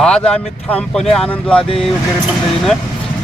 आज आम्ही ठामपणे आनंद लादे वगैरे मंडळीनं.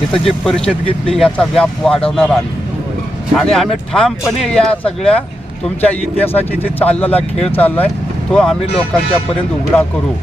इथं जी परिषद घेतली याचा व्याप वाढवणार आम्ही. आणि आम्ही ठामपणे या सगळ्या तुमच्या इतिहासाची जे चाललेला खेळ चाललाय तो आम्ही लोकांच्यापर्यंत उघडा करू.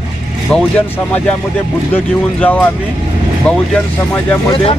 बहुजन समाजामध्ये बुद्ध घेऊन जाऊ आम्ही. बहुजन समाजामध्ये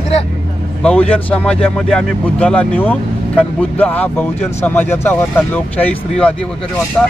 बहुजन समाजामध्ये आम्ही बुद्धाला नेऊ. कारण बुद्ध हा बहुजन समाजाचा होता. लोकशाही स्त्रीवादी वगैरे होता.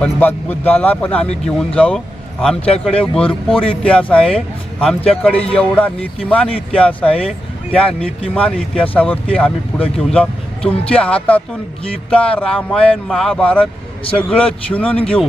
पण ब- बुद्धाला पण आम्ही घेऊन जाऊ. आमच्याकडे भरपूर इतिहास आहे. आमच्याकडे एवढा नीतिमान इतिहास आहे. त्या नीतिमान इतिहासावरती आम्ही पुढे घेऊन जाऊ. तुमच्या हातातून गीता रामायण महाभारत सगळं छिनून घेऊ.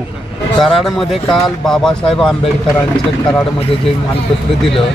कराडमध्ये काल बाबासाहेब आंबेडकरांचं कराडमध्ये जे मानपत्र दिलं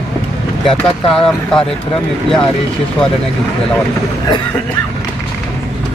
त्याचा काम कार्यक्रम इथल्या आर एस एसवाल्याने घेतलेला होता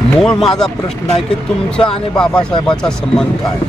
मूळ माझा प्रश्न आहे की तुमचा आणि बाबासाहेबाचा संबंध काय?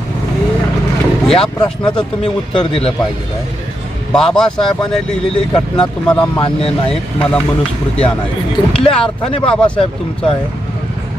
या प्रश्नाचं तुम्ही उत्तर दिलं पाहिजे. आहे बाबासाहेबांनी लिहिलेली घटना तुम्हाला मान्य नाही तुम्हाला मनुस्मृती आणायची कुठल्या अर्थाने बाबासाहेब तुमचा आहे?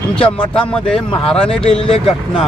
तुमच्या मठामध्ये महाराने लिहिलेली घटना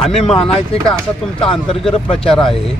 आम्ही मानायची का? असा तुमचा अंतर्गत प्रचार आहे.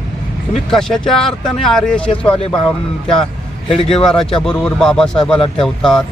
तुम्ही कशाच्या अर्थाने आर एस एसवाले भाव त्या हेडगेवाराच्या बरोबर बाबासाहेबाला ठेवतात.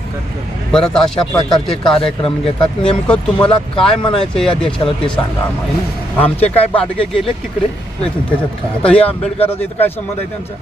परत अशा प्रकारचे कार्यक्रम घेतात. नेमकं तुम्हाला काय म्हणायचं या देशाला ते सांगा आम्हाला. आमचे काय बाडगे गेले तिकडे? नाही त्याच्यात काय? आता हे आंबेडकराचा इथं काय संबंध आहे त्यांचा?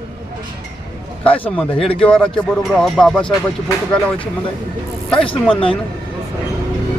काय संबंध आहे? हेडगेवाराच्या बरोबर बाबासाहेबाची बाबासाहेबाचे फोटो काय संबंध आहे? काय संबंध नाही ना?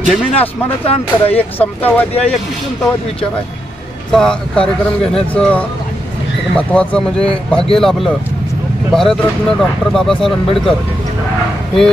जमीन आसमानाचा अंतर आहे. एक समतावादी आहे एक विषमतावादी विचार आहे. चा कार्यक्रम घेण्याचं महत्त्वाचं म्हणजे भाग्य लाभलं. भारतरत्न डॉक्टर बाबासाहेब आंबेडकर हे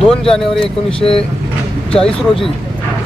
दोन जानेवारी एकोणीसशे चाळीस रोजी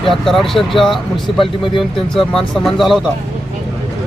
या कराडशहरच्या म्युन्सिपाल्टीमध्ये येऊन त्यांचा मान सन्मान झाला होता.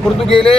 परंतु गेले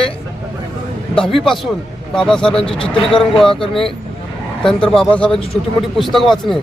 दहावीपासून बाबासाहेबांचे चित्रीकरण गोळा करणे त्यानंतर बाबासाहेबांची छोटी मोठी पुस्तकं वाचणे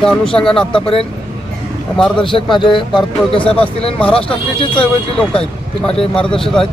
त्या अनुषंगानं आत्तापर्यंत मार्गदर्शक माझे भारत कोळके साहेब असतील आणि महाराष्ट्रातले जे चळवळीतले लोक आहेत ते माझे मार्गदर्शक आहेत.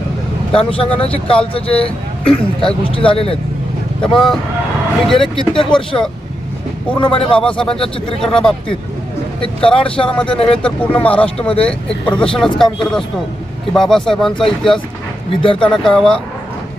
त्या अनुषंगानं जे कालचं जे काही गोष्टी झालेल्या आहेत त्यामुळं मी गेले कित्येक वर्ष पूर्णपणे बाबासाहेबांच्या चित्रीकरणाबाबतीत एक कराड शहरामध्ये नव्हे तर पूर्ण महाराष्ट्रामध्ये एक प्रदर्शनच काम करत असतो की बाबासाहेबांचा इतिहास विद्यार्थ्यांना कळावा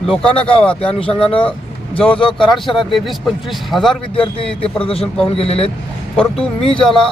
लोकांना कळावा. त्या अनुषंगानं जवळजवळ कराड शहरातले वीस पंचवीस हजार विद्यार्थी ते प्रदर्शन पाहून गेलेले आहेत. परंतु मी ज्याला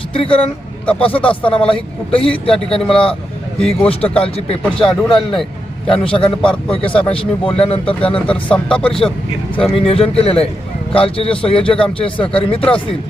चित्रीकरण तपासत असताना मला ही कुठंही त्या ठिकाणी मला ही गोष्ट कालची पेपरची आढळून आली नाही. त्या अनुषंगाने पार्थ कोळके साहेबांशी मी बोलल्यानंतर त्यानंतर समता परिषदचं मी नियोजन केलेलं आहे. कालचे जे संयोजक आमचे सहकारी मित्र असतील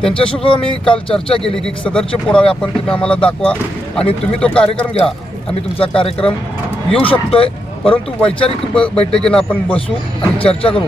त्यांच्याशीसुद्धा मी काल चर्चा केली की सदरचे पुरावे आपण तुम्ही आम्हाला दाखवा आणि तुम्ही तो कार्यक्रम घ्या. आम्ही तुमचा कार्यक्रम येऊ आहे परंतु वैचारिक ब बैठकीनं आपण बसू आणि चर्चा करू.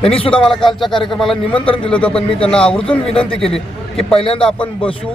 त्यांनी सुद्धा मला कालच्या कार्यक्रमाला निमंत्रण दिलं होतं पण मी त्यांना आवर्जून विनंती केली की पहिल्यांदा आपण बसू.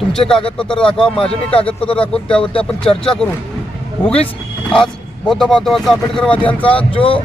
तुमचे कागदपत्र दाखवा माझे मी कागदपत्र दाखवून त्यावरती आपण चर्चा करू. उगीच आज बौद्ध बांधवाचा आंबेडकरवाद्यांचा जो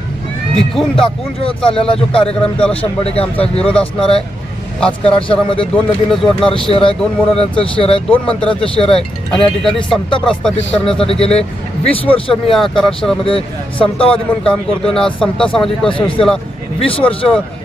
दिखून दाखवून जो चाललेला जो कार्यक्रम त्याला शंभर टक्के आमचा विरोध असणार आहे. आज कराड शहरामध्ये दोन नदीनं जोडणारं शहर आहे दोन मोरांचं शहर आहे दोन मंत्र्यांचं शहर आहे आणि या ठिकाणी समता प्रस्थापित करण्यासाठी गेले वीस वर्ष मी या कराड शहरामध्ये समतावादी म्हणून काम करतो आणि आज समता सामाजिक संस्थेला वीस वर्ष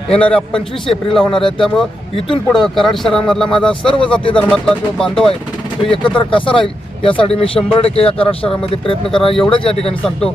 येणाऱ्या पंचवीस एप्रिलला होणार आहे. त्यामुळं इथून पुढं कराड शहरामधला माझा सर्व जाती धर्मातला जो बांधव आहे तो एकत्र कसा राहील यासाठी मी शंभर टक्के या कराड शहरामध्ये प्रयत्न करणार एवढंच या ठिकाणी सांगतो.